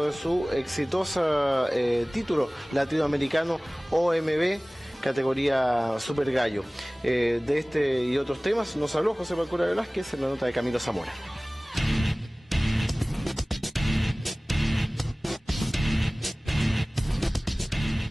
de su exitosa eh, título latinoamericano OMB categoría Super Gallo. Eh, de este y otros temas nos habló José Pancora Velázquez en la nota de Camilo Zamora.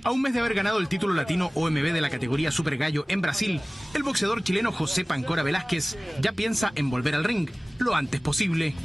A un mes de haber ganado el título latino OMB de la categoría Super Gallo en Brasil, el boxeador chileno José Pancora Velázquez ya piensa en volver al ring lo antes posible.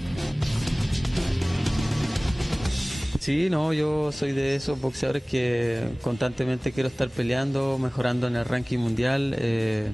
Sí, no, yo soy de esos boxeadores que constantemente quiero estar peleando, mejorando en el ranking mundial. Eh,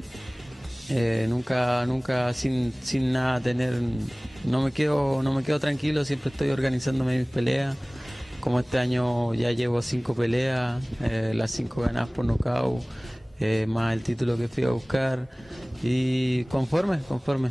eh, nunca, nunca sin, sin nada tener, no me quedo, no me quedo tranquilo, siempre estoy organizándome mis peleas. Como este año ya llevo cinco peleas, eh, las cinco ganadas por nocaut, más el título que fui a buscar y conforme, conforme.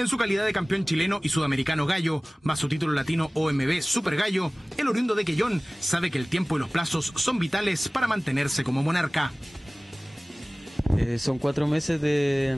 En su calidad de campeón chileno y sudamericano gallo, más su título latino OMB Super Gallo, el oriundo de Quellón sabe que el tiempo y los plazos son vitales para mantenerse como monarca. Eh, son cuatro meses de,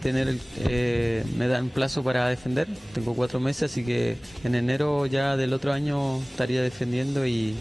tener, eh, me dan plazo para defender, tengo cuatro meses, así que en enero ya del otro año estaría defendiendo y,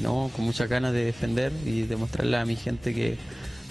no, con muchas ganas de defender y demostrarle a mi gente que,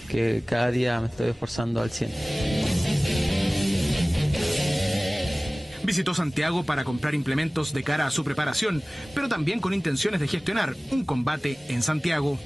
que cada día me estoy esforzando al 100. Visitó Santiago para comprar implementos de cara a su preparación, pero también con intenciones de gestionar un combate en Santiago.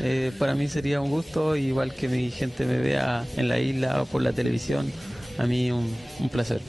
Eh, para mí sería un gusto, igual que mi gente me vea en la isla o por la televisión, a mí un, placer.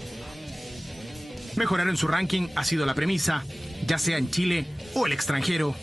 Mejorar en su ranking ha sido la premisa, ya sea en Chile o el extranjero.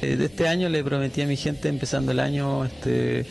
Eh, de este año le prometí a mi gente, empezando el año, este,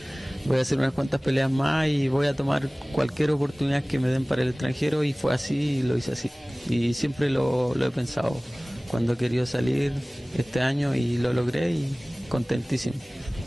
voy a hacer unas cuantas peleas más y voy a tomar cualquier oportunidad que me den para el extranjero y fue así y lo hice así. Y siempre lo, he pensado cuando he querido salir este año y lo logré y contentísimo.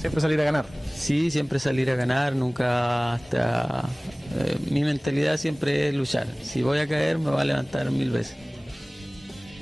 ¿Siempre salir a ganar? Sí, siempre salir a ganar, nunca hasta... Eh, mi mentalidad siempre es luchar. Si voy a caer me va a levantar mil veces.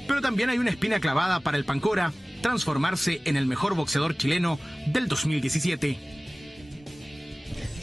Pero también hay una espina clavada para el Pancora, transformarse en el mejor boxeador chileno del 2017.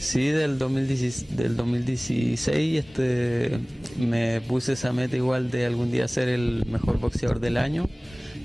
Sí, del 2016, del 2016 este, me puse esa meta igual de algún día ser el mejor boxeador del año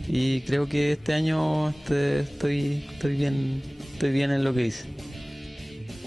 y creo que este año este, estoy, estoy, bien, estoy bien en lo que hice.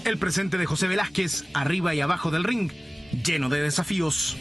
El presente de José Velázquez, arriba y abajo del ring, lleno de desafíos.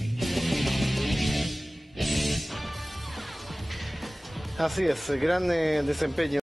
Así es, gran eh, desempeño.